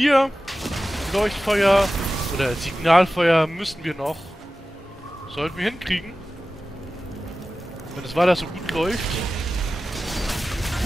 vier Leuchtfeuer oder Signalfeuer müssen wir noch. Sollten wir hinkriegen. Wenn es weiter so gut läuft.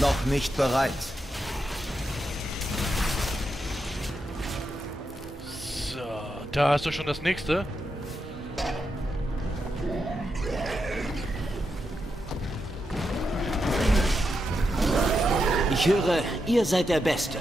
Noch nicht bereit. So, da ist doch schon das nächste. Ich höre, ihr seid der Beste.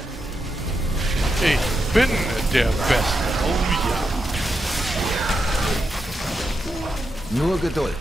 Ich bin der Beste. Oh ja. Nur Geduld.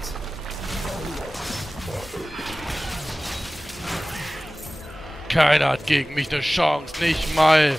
Keiner hat gegen mich eine Chance. Nicht mal.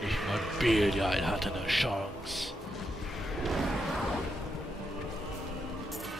Nicht mal Belial hatte eine Chance.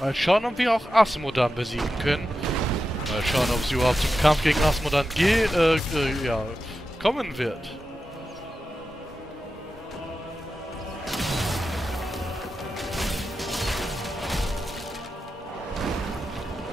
Mal schauen, ob wir auch Asmodan besiegen können. Mal schauen, ob es überhaupt zum Kampf gegen Asmodan ge äh, äh, ja, kommen wird.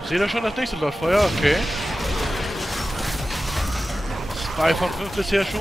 Seht ihr schon das nächste Leuchtfeuer? Okay. Zwei von fünf bisher schon.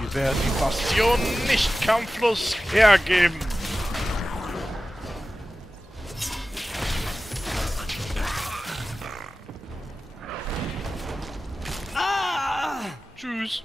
Die werden die Bastion nicht kampflos hergeben. Tschüss.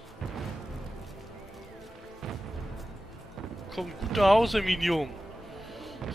Komm gut nach Hause, Minion.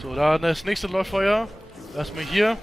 So, dann das nächste Leuchtfeuer. Erstmal hier.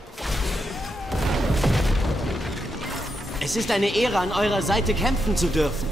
Es ist eine Ehre, an eurer Seite kämpfen zu dürfen.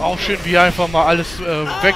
Auch schön, wie einfach mal alles äh, weg...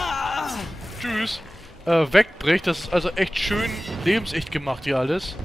Tschüss. Äh, wegbricht. Das ist also echt schön lebensecht gemacht hier alles.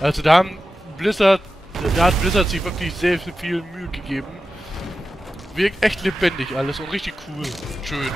Also da haben Blizzard... Da hat Blizzard sich wirklich sehr viel Mühe gegeben. Wirkt echt lebendig alles und richtig cool. Schön.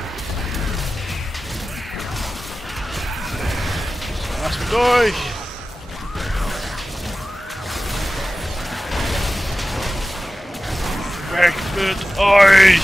Was mit euch? Weg mit euch!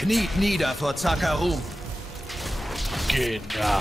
Kniet nieder vor Zakarum. Genau.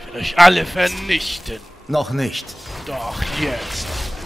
Ich will euch alle vernichten. Noch nicht. Doch jetzt.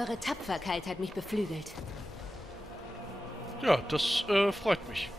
Eure Tapferkeit hat mich beflügelt. Ja, das äh, freut mich.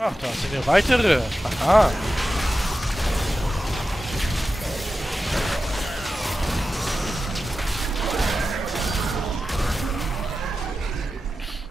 Ach, da sind ja weitere. Aha.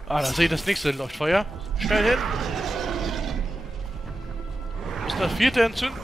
Ah, da sehe ich das nächste Leuchtfeuer. Schnell hin. Muss das vierte entzünden.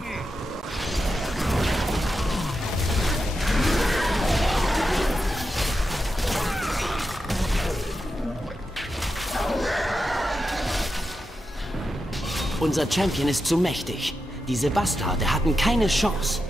Unser Champion ist zu mächtig. Diese Bastarde hatten keine Chance.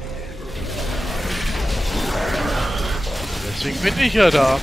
Deswegen bin ich ja da.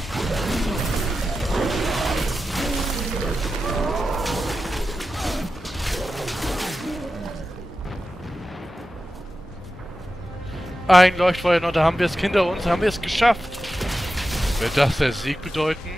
Ein Leuchtfeuer noch, da haben wir es hinter uns, haben wir es geschafft. Wird das der Sieg bedeuten?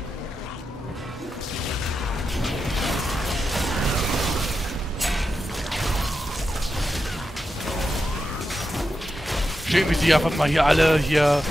Schön, wie sie einfach mal hier alle hier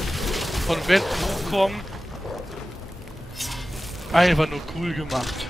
von Wänden hochkommen. Einfach nur cool gemacht.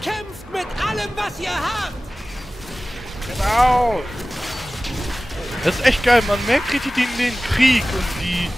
Kämpft mit allem, was ihr habt! Genau! Das ist echt geil, man merkt richtig den, den Krieg und die...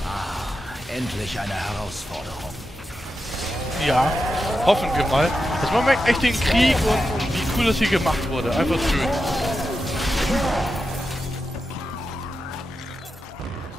Endlich eine Herausforderung. Ja, hoffen wir mal. Also man merkt echt den Krieg und, und wie cool das hier gemacht wurde. Einfach schön.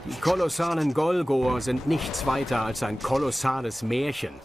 Die kolossalen Golgor sind nichts weiter als ein kolossales Märchen.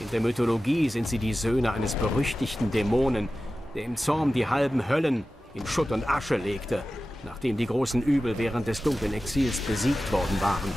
In der Mythologie sind sie die Söhne eines berüchtigten Dämonen, der im Zorn die halben Höllen in Schutt und Asche legte, nachdem die großen Übel während des dunklen Exils besiegt worden waren.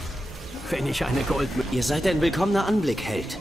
Wenn ich eine Goldmünze... Ihr seid ein willkommener Anblick, Held.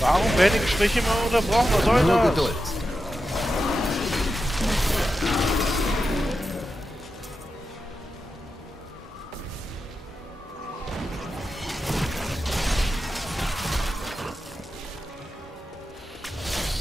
Warum werden die Striche immer unterbrochen? Was soll Nur das? Geduld.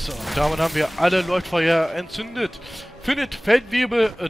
So, damit haben wir alle Leuchtfeuer entzündet. Findet Feldwebel äh,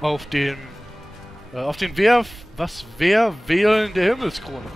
auf dem äh, auf den Wer was wer wählen der Himmelskrone.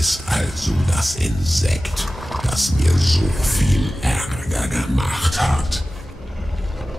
bist also das Insekt, das mir so viel Ärger gemacht hat.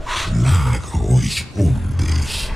Schlag ruhig um dich.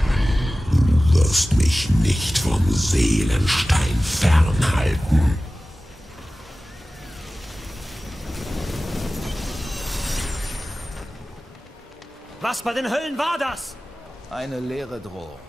Du wirst mich nicht vom Seelenstein fernhalten. Was bei den Höllen war das? Eine leere Drohung.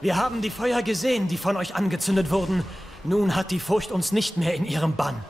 Wir haben die Feuer gesehen, die von euch angezündet wurden. Nun hat die Furcht uns nicht mehr in ihrem Bann.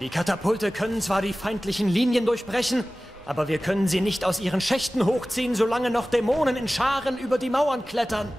Die Katapulte können zwar die feindlichen Linien durchbrechen, aber wir können sie nicht aus ihren Schächten hochziehen, solange noch Dämonen in Scharen über die Mauern klettern.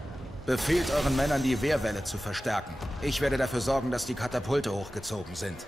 Befehlt euren Männern, die Wehrwelle zu verstärken. Ich werde dafür sorgen, dass die Katapulte hochgezogen sind.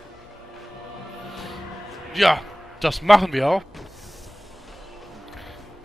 Ja, das machen wir auch.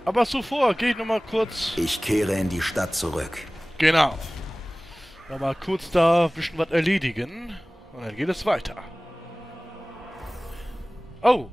Aber zuvor gehe ich nochmal kurz... Ich kehre in die Stadt zurück. Genau. Nochmal kurz da ein bisschen was erledigen. Und dann geht es weiter. Oh,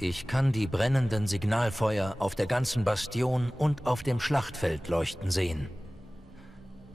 Ich kann die brennenden Signalfeuer auf der ganzen Bastion und auf dem Schlachtfeld leuchten sehen.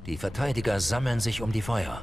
Die Verteidiger sammeln sich um die Feuer.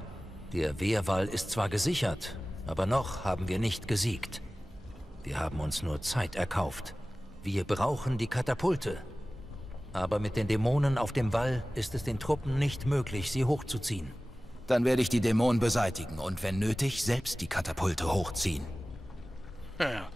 Der Wehrwall ist zwar gesichert, aber noch haben wir nicht gesiegt. Wir haben uns nur Zeit erkauft. Wir brauchen die Katapulte. Aber mit den Dämonen auf dem Wall ist es den Truppen nicht möglich, sie hochzuziehen. Dann werde ich die Dämonen beseitigen und wenn nötig selbst die Katapulte hochziehen. ja.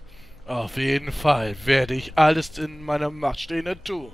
Auf jeden Fall werde ich alles in meiner Macht Stehende tun.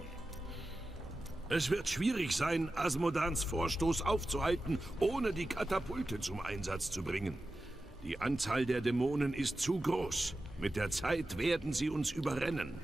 Es wird schwierig sein, Asmodans Vorstoß aufzuhalten, ohne die Katapulte zum Einsatz zu bringen. Die Anzahl der Dämonen ist zu groß. Mit der Zeit werden sie uns überrennen.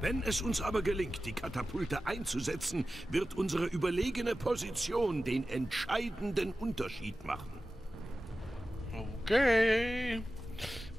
Wenn es uns aber gelingt, die Katapulte einzusetzen, wird unsere überlegene Position den entscheidenden Unterschied machen. Okay.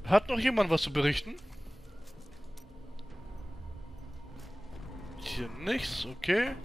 Hat noch jemand was zu berichten? Hier nichts, okay.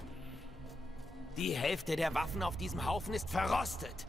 Die Hälfte der Waffen auf diesem Haufen ist verrostet.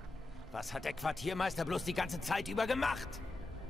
Was hat der Quartiermeister bloß die ganze Zeit über gemacht?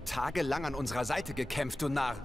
Tagelang an unserer Seite gekämpft, du Narr.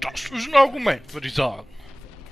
Das ist ein Argument, würde ich sagen.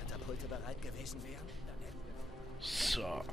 Katapulte bereit gewesen wären, dann hätten wir... So.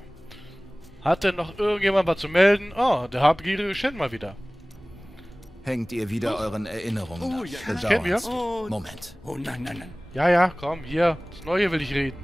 Hat denn noch irgendjemand was zu melden? Oh, der habgierige Shen mal wieder. Hängt ihr wieder euren Erinnerungen Oh, nach? ja. Das kennen wir. Bedauernswert. Moment. Oh nein, nein, nein. Ja, ja, komm, hier. Das Neue will ich reden.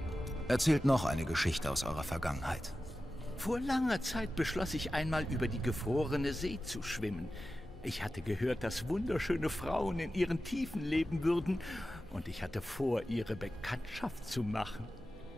Erzählt noch eine Geschichte aus eurer Vergangenheit. Vor langer Zeit beschloss ich einmal über die gefrorene See zu schwimmen. Ich hatte gehört, dass wunderschöne Frauen in ihren Tiefen leben würden und ich hatte vor, ihre Bekanntschaft zu machen.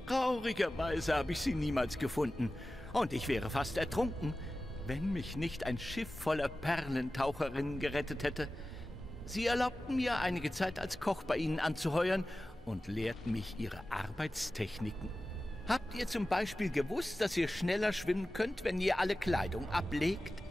Traurigerweise habe ich sie niemals gefunden und ich wäre fast ertrunken, wenn mich nicht ein Schiff voller Perlentaucherinnen gerettet hätte. Sie erlaubten mir, einige Zeit als Koch bei ihnen anzuheuern und lehrten mich ihre Arbeitstechniken. Habt ihr zum Beispiel gewusst, dass ihr schneller schwimmen könnt, wenn ihr alle Kleidung ablegt?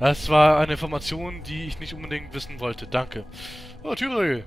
Das war eine Information, die ich nicht unbedingt wissen wollte. Danke. Oh, Tyrael.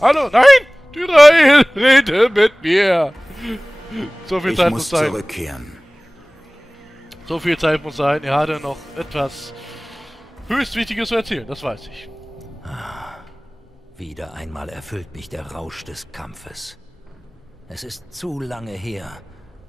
Hallo, nein! Tyrael, rede mit mir! So viel Ich Zeit muss muss sein. zurückkehren. So viel Zeit muss sein. Er hatte noch etwas höchst Wichtiges zu erzählen, das weiß ich. Wieder einmal erfüllt mich der Rausch des Kampfes. Es ist zu lange her,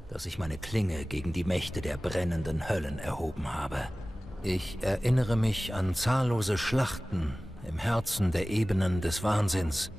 dass ich meine Klinge gegen die Mächte der brennenden Höllen erhoben habe. Ich erinnere mich an zahllose Schlachten im Herzen der Ebenen des Wahnsinns,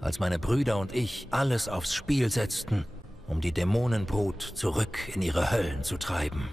als meine Brüder und ich alles aufs Spiel setzten, um die Dämonenbrut zurück in ihre Höllen zu treiben.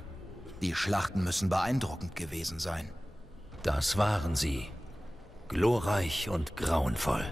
Die Schlachten müssen beeindruckend gewesen sein. Das waren sie. Glorreich und grauenvoll.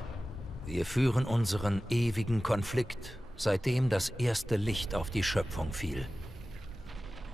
Wir führen unseren ewigen Konflikt, seitdem das erste Licht auf die Schöpfung fiel.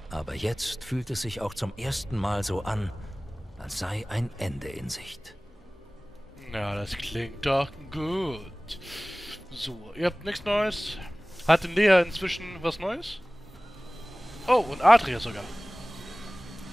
Aber jetzt fühlt es sich auch zum ersten Mal so an, als sei ein Ende in Sicht. Ja, das klingt doch gut. So, ihr habt nichts Neues. Hatte Lea inzwischen was Neues? Oh, und Adria sogar.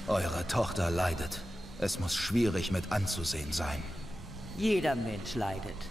Eure Tochter leidet. Es muss schwierig mit anzusehen sein. Jeder Mensch leidet.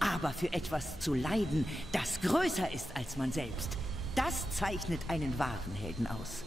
Aber für etwas zu leiden, das größer ist als man selbst, das zeichnet einen wahren Helden aus.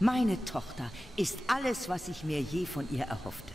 Meine Tochter ist alles, was ich mir je von ihr erhoffte.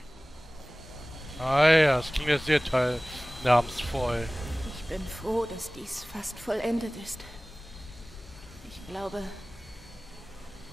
Ah ja, das klingt jetzt sehr teilnahmsvoll. Ich bin froh, dass dies fast vollendet ist. Ich glaube,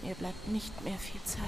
mir bleibt nicht mehr viel Zeit.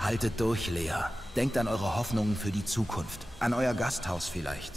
Haltet durch, Lea. Denkt an eure Hoffnungen für die Zukunft. An euer Gasthaus vielleicht.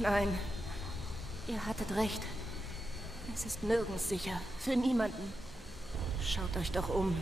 Nein, ihr hattet recht. Es ist nirgends sicher. Für niemanden. Schaut euch doch um.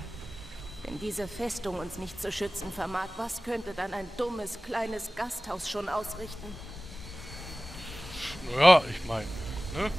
Wenn diese Festung uns nicht zu schützen vermag, was könnte dann ein dummes, kleines Gasthaus schon ausrichten? Ja, ich meine, ne?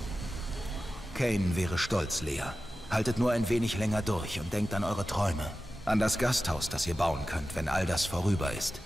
Kane wäre stolz, Lea. Haltet nur ein wenig länger durch und denkt an eure Träume. An das Gasthaus, das ihr bauen könnt, wenn all das vorüber ist.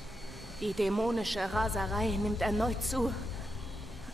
Die dämonische Raserei nimmt erneut zu.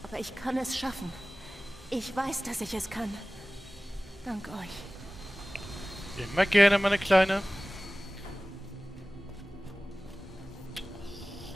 Aber ich kann es schaffen. Ich weiß, dass ich es kann. Dank euch. Immer gerne, meine Kleine.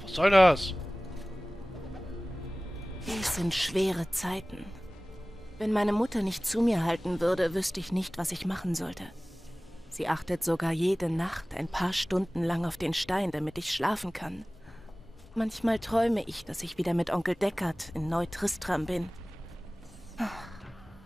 Was soll das? Dies sind schwere Zeiten. Wenn meine Mutter nicht zu mir halten würde, wüsste ich nicht, was ich machen sollte. Sie achtet sogar jede Nacht ein paar Stunden lang auf den Stein, damit ich schlafen kann. Manchmal träume ich, dass ich wieder mit Onkel Deckard in Neu-Tristram bin.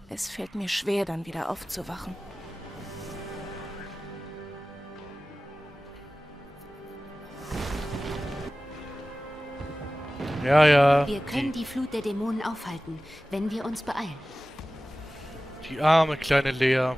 Es fällt mir schwer, dann wieder aufzuwachen. Ja, ja. Wir können die, die Flut der Dämonen aufhalten, wenn wir uns beeilen. Die arme kleine Lea.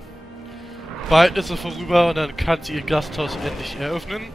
Bald ist es vorüber und dann kann sie ihr Gasthaus endlich eröffnen.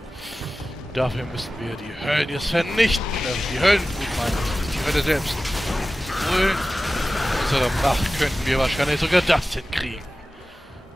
Dafür müssen wir die Höllen jetzt vernichten. Also die Höllenflut meine ich, die Hölle selbst. Wohl, mit unserer Macht könnten wir wahrscheinlich sogar das hinkriegen.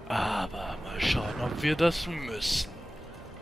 Aber mal schauen, ob wir das müssen.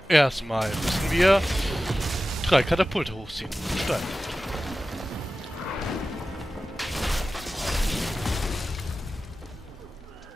Erstmal müssen wir drei Katapulte hochziehen. Stein.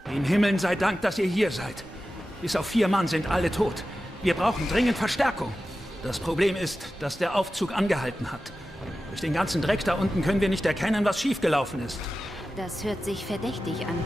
Den Himmeln sei Dank, dass ihr hier seid. Bis auf vier Mann sind alle tot. Wir brauchen dringend Verstärkung. Das Problem ist, dass der Aufzug angehalten hat. Durch den ganzen Dreck da unten können wir nicht erkennen, was schiefgelaufen ist. Das hört sich verdächtig an.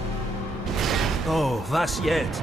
Oh, was jetzt?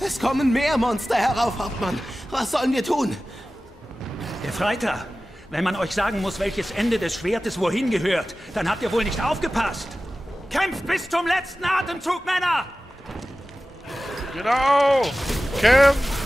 Es kommen mehr Monster herauf, Hauptmann. Was sollen wir tun? Der Freiter, wenn man euch sagen muss, welches Ende des Schwertes wohin gehört, dann habt ihr wohl nicht aufgepasst. Kämpft bis zum letzten Atemzug, Männer! Genau! Kämpft!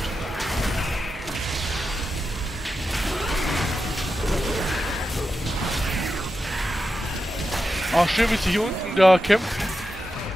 Auch schön, wie sie hier unten da kämpfen.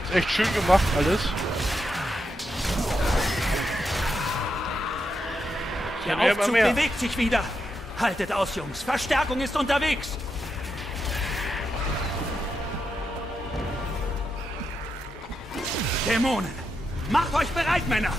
Ist echt schön gemacht alles. Der Aufzug bewegt sich wieder. Haltet aus, Jungs. Verstärkung ist unterwegs. Dämonen! Macht euch bereit, Männer!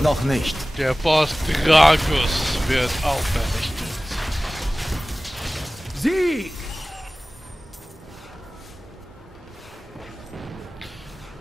Noch nicht. Der Boss Dragus wird auch vernichtet. Sieg!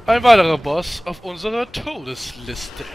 Ein weiterer Boss auf unserer Todesliste.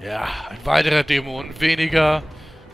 Ja, ein weiterer Dämon weniger.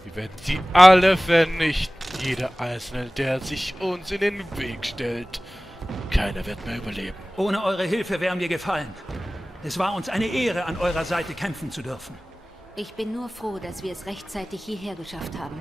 Wir werden sie alle vernichten. Jeder einzelne, der sich uns in den Weg stellt. Keiner wird mehr überleben. Ohne eure Hilfe wären wir gefallen. Es war uns eine Ehre, an eurer Seite kämpfen zu dürfen. Ich bin nur froh, dass wir es rechtzeitig hierher geschafft haben.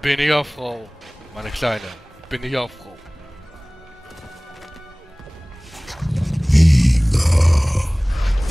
Bin ich auch froh, meine Kleine. Bin ich auch froh.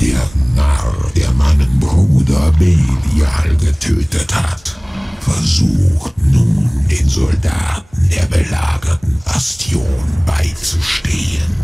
Der Narr, der meinen Bruder Belial getötet hat, versucht nun den Soldaten der belagerten Bastion beizustehen.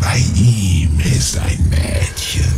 Bei ihm ist ein Mädchen,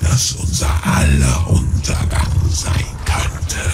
das unser aller Untergang sein könnte.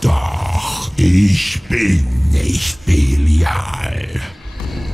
Doch ich bin nicht Belial.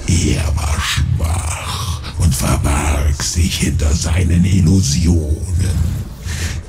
Er war schwach und verbarg sich hinter seinen Illusionen,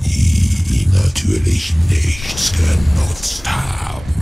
die ihm natürlich nichts genutzt haben.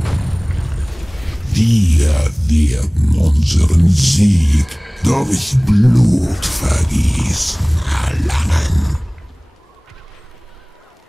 Wir werden unseren Sieg durch Blutvergießen erlangen.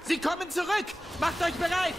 Sie kommen zurück! Macht euch bereit!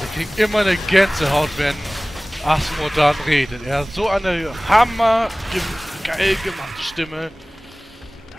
Er kriegt immer eine Gänsehaut, wenn Asmodan redet. Er hat so eine hammer geil gemachte Stimme.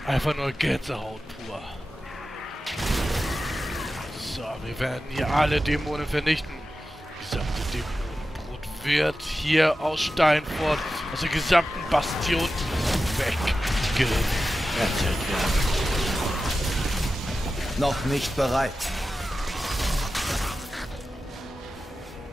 Einfach nur Gänsehaut pur. So, wir werden hier alle Dämonen vernichten. Die gesamte Dämonenbrut wird hier aus Steinfort, aus der gesamten Bastion weggerettet werden. Noch nicht bereit.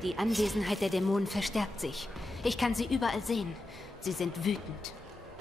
Die Anwesenheit der Dämonen verstärkt sich. Ich kann sie überall sehen. Sie sind wütend.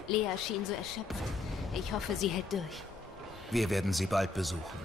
Lea schien so erschöpft. Ich hoffe, sie hält durch. Wir werden sie bald besuchen.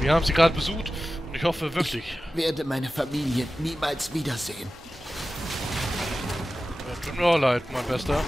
Wir haben sie gerade besucht und ich hoffe wirklich. Ich werde meine Familie niemals wiedersehen. Ja, tut mir auch leid, mein Bester.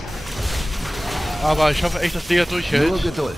Aber ich hoffe echt, dass Lea durchhält. Nur Geduld.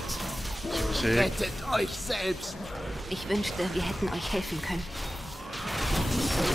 Rettet euch selbst. Ich wünschte, wir hätten euch helfen können.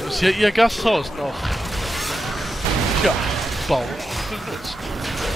Das ist ja ihr Gasthaus noch. Tja, bauen benutzt.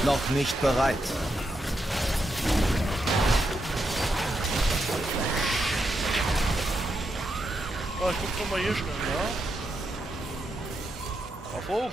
Noch nicht bereit. Oh, ich guck noch mal hier schnell, ja? Auf hoch.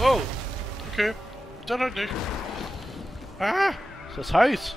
Oh, okay. Dann halt nicht. Ah, ist das heiß?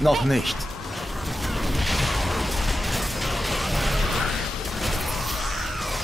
Noch nicht.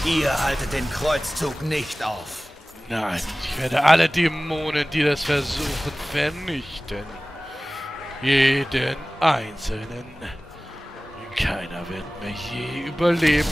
Ihr haltet den Kreuzzug nicht auf. Nein, ich werde alle Dämonen, die das versuchen, vernichten. Jeden einzelnen. Keiner wird mich je überleben.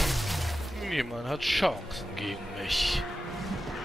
Niemand hat Chancen gegen mich.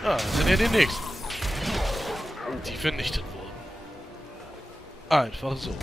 Ah, sind ja die nächsten. Die vernichtet wurden. Einfach so.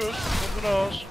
Tschüss. Kommt raus.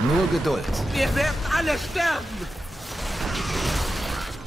Nur Geduld. Wir werden alle sterben.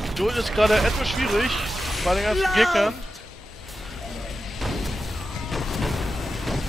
Geduld ist gerade etwas schwierig bei den ganzen Gegnern.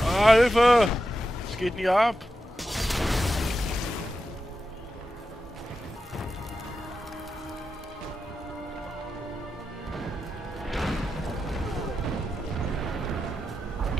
Ah, Hilfe! Es geht nie ab.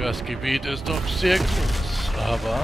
Das Gebiet ist doch sehr groß, aber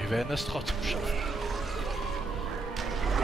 wir werden es trotzdem schaffen.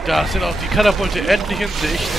Da sind auch die Katapulte endlich in Sicht.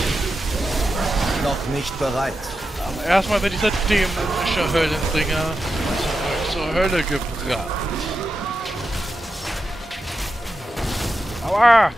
Noch nicht bereit. Aber erstmal wird dieser dämonische Höllenbringer zurück zur Hölle gebracht. Aua!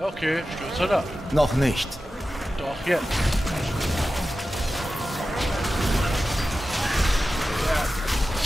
Okay, stürzt er da. Noch nicht. Doch jetzt.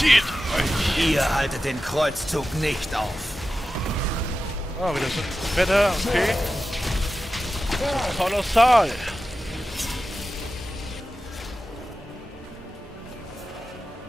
Zieht euch! Ihr haltet den Kreuzzug nicht auf. Ah, wieder so Wetter, okay. Kolossal!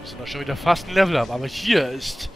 Wir sind doch schon wieder fast ein Level up, aber hier ist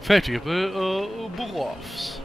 Feldwebel äh, Borovs.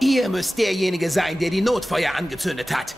Ihr müsst derjenige sein, der die Notfeuer angezündet hat.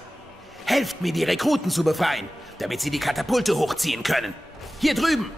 Helft mir, die Rekruten zu befreien, damit sie die Katapulte hochziehen können. Hier drüben.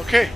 Okay.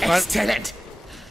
Exzellent.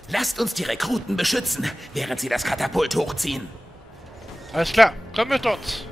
Lasst uns die Rekruten beschützen, während sie das Katapult hochziehen. Alles klar, komm mit uns.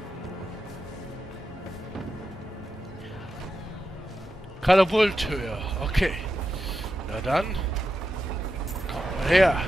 Katapulthöhe, okay. Na dann, komm mal her.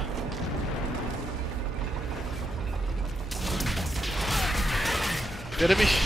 Werde mich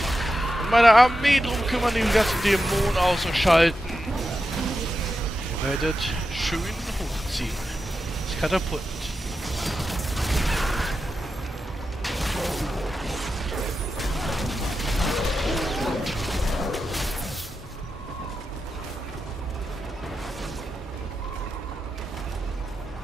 in meiner Armee drum kümmern, die ganzen Dämonen auszuschalten. Ihr werdet schön hochziehen. Das Katapult.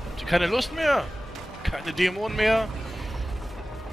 Habt ihr keine Lust mehr? Keine Dämonen mehr?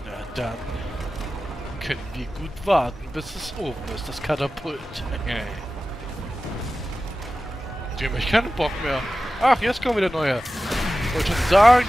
Na dann können wir gut warten, bis es oben ist, das Katapult. Die haben echt keinen Bock mehr. Ach, jetzt kommen wieder neue. Wollte schon sagen.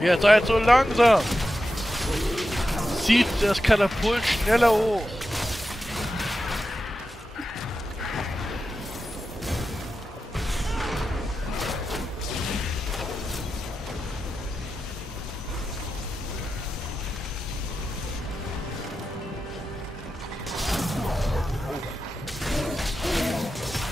Ihr seid so langsam. Zieht das Katapult schneller hoch.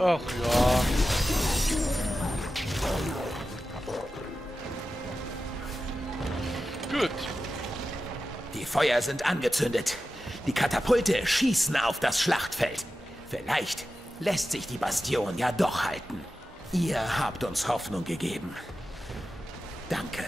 Ach ja. Gut. Die Feuer sind angezündet. Die Katapulte schießen auf das Schlachtfeld. Vielleicht lässt sich die Bastion ja doch halten. Ihr habt uns Hoffnung gegeben. Danke.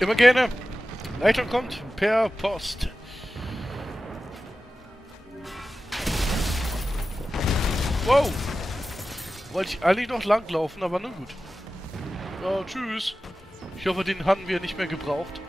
Immer gerne. Leitung kommt per Post. Wow. Wollte ich eigentlich noch langlaufen, aber nun gut. Ja, tschüss. Ich hoffe, den hatten wir nicht mehr gebraucht.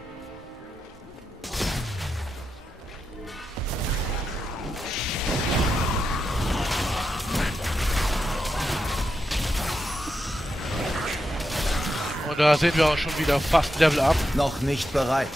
Und da sind wir auch schon wieder fast Level up. Noch nicht bereit.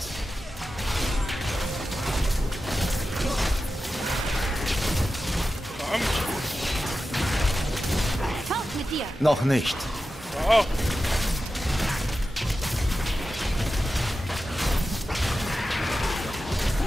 Noch nicht. Oh.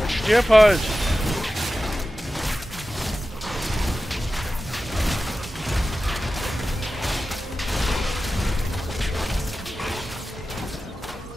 Stirb halt!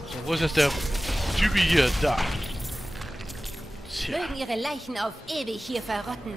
So, wo ist jetzt der Typi hier? Da. Tja, Mögen ihre Leichen auf ewig hier verrotten.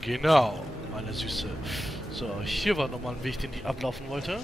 genau, meine Süße. So, hier war nochmal ein Weg, den ich ablaufen wollte.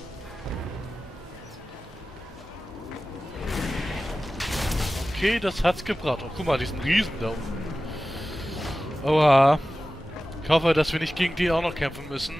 Okay, das hat's gebracht. Oh, guck mal, diesen Riesen da unten. Aber ich hoffe, dass wir nicht gegen den auch noch kämpfen müssen.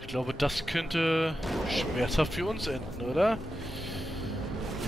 Ich glaube, das könnte schmerzhaft für uns enden, oder?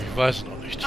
Ich weiß noch nicht.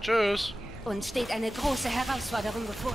Tschüss. Uns steht eine große Herausforderung bevor.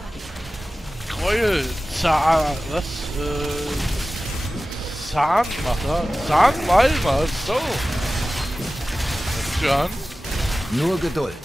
Gräuel, Zahn, was? Äh, Zahnmacher? Zahnmalmer, so. Dann, Nur Geduld.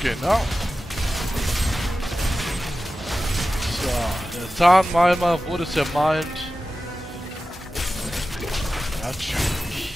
genau. So, der Zahnmalmer wurde zermalmt. Natürlich.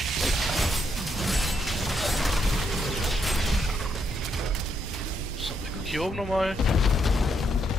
So, ich guck hier oben nochmal.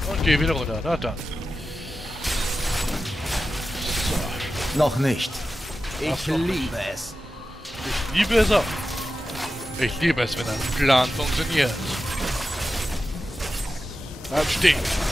Und gehe wieder runter. Na dann. Noch nicht. Ich liebe es. Ich liebe es auch. Ich liebe es, wenn ein Plan funktioniert. Bleib stehen.